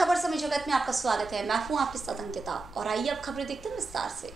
खबर समय जगत में आपका स्वागत है। मैं हूँ आपके साथ अंकिता और आइए अब खबरें देखते हैं विस्तार से।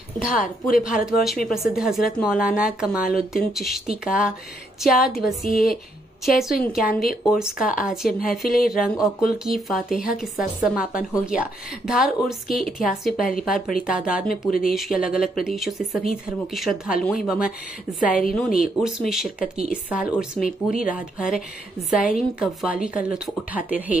धार, पूरे भारतवर्ष में प्रसिद्ध हज़रत मौलाना कमालुद्दीन चिश्ती का चार दिवसीय छह सौ इक्यानवे उर्स का आज महफिल रंग और कुल की फातेहा के साथ समापन हो गया। धार उर्स के इतिहास में पहली बार बड़ी तादाद में पूरे देश के अलग अलग प्रदेशों से सभी धर्मों के श्रद्धालुओं एवं जायरीनों ने उर्स में शिरकत की। इस साल उर्स में पूरी रात भर जायरीन कव्वाली का लुत्फ उठाते रहे।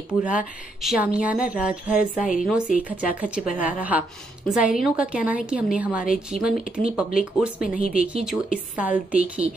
पूरा शामियाना रात भर जायरीनों से खचाखच भरा रहा। जायरीनों का कहना है कि हमने हमारे जीवन में इतनी पब्लिक उर्स में नहीं देखी जो इस साल देखी।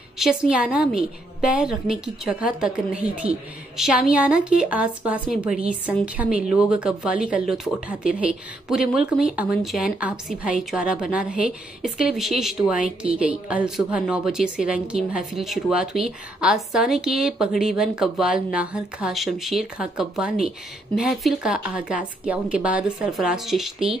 शस्मियाना में पैर रखने की जगह तक नहीं थी। शामियाना के आसपास में बड़ी संख्या में लोग कव्वाली का लुत्फ उठाते रहे। पूरे मुल्क में अमन चैन, आपसी भाईचारा बना रहे। इसके लिए विशेष दुआएँ की गई। अल सुबह नौ बजे से रंग की महफिल शुरुआत हुई। आस्थाने के पगड़ीबन कव्वाल नाहर खां, शमशेर खां कव्वाल ने महफिल का आगाज़ किया। उनके बाद सरफराज चिश्ती,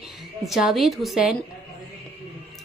जावेद हुसैन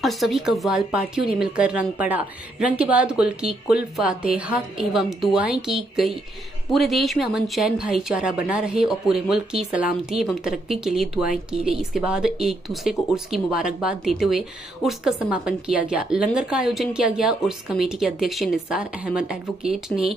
और सभी कव्वाल पार्टियों ने मिलकर रंग पड़ा। रंग के बाद कुल की कुल फातेहा एवं दुआएँ की गई। पूरे देश में अमन चैन भाईचारा बना रहे और पूरे मुल्क की सलामती एवं तरक्की के लिए दुआएँ की गई। इसके बाद एक दूसरे को उर्स की मुबारकबाद देते हुए उर्स का समापन किया गया। लंगर का आयोजन किया गया। उर्स कमेटी के अध्यक्ष निसार अहमद एडवोकेट ने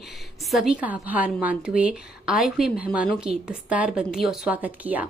सभी का आभार मानते हुए आए हुए मेहमानों की दस्तारबंदी और स्वागत किया।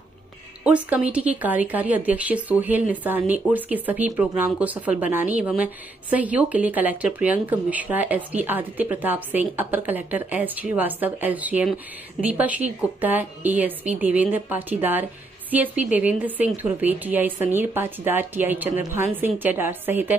उर्स कमेटी के कार्यकारी अध्यक्ष सोहेल निसार ने उर्स के सभी प्रोग्राम को सफल बनाने एवं सहयोग के लिए कलेक्टर प्रियंक मिश्रा, एसपी आदित्य प्रताप सिंह, अपर collector S Shrivastava, SDM Deepashree Gupta, ASP Devendra Patidar, CSP Devendra Singh Dhurve, TI Sameer Patidar, TI Chandrabhan Singh Chadar सहित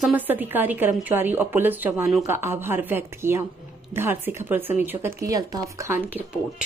समस्त अधिकारी, कर्मचारी और पुलिस जवानों का आभार व्यक्त किया। धार से खबर समी जगत के लिए अल्ताफ खान की रिपोर्ट।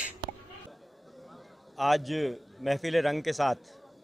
आज महफिल रंग के साथ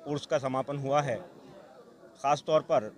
उर्स का समापन हुआ है। ख़ास तौर पर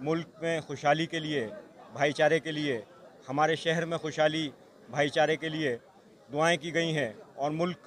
मुल्क में खुशहाली के लिए, भाईचारे के लिए, हमारे शहर में खुशहाली, भाईचारे के लिए दुआएँ की गई हैं और मुल्क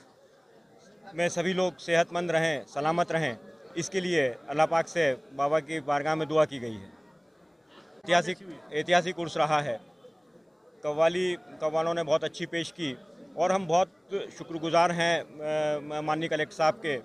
में सभी लोग सेहतमंद रहें, सलामत रहें, इसके लिए अल्लाह पाक से बाबा की बारगाह में दुआ की गई है। ऐतिहासिक ऐतिहासिक उर्स रहा है। कव्वाली, कव्वालों ने बहुत अच्छी पेश की और हम बहुत शुक्रगुजार हैं माननीय कलेक्टर साहब के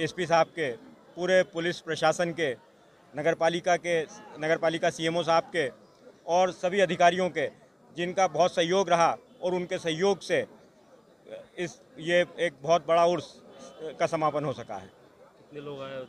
एसपी साहब के पूरे पुलिस प्रशासन के नगर पालिका के नगर पालिका सी साहब के और सभी अधिकारियों के जिनका बहुत सहयोग रहा और उनके सहयोग से इस ये एक बहुत बड़ा उर्स का समापन हो सका है। कितने लोग आए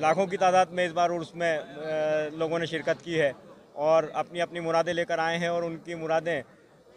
लाखों की तादाद में इस बार उर्स में लोगों ने शिरकत की है और अपनी अपनी मुरादें लेकर आए हैं और उनकी मुरादें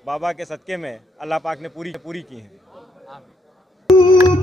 बाबा के सदक़े में अल्लाह पाक ने पूरी पूरी की हैं।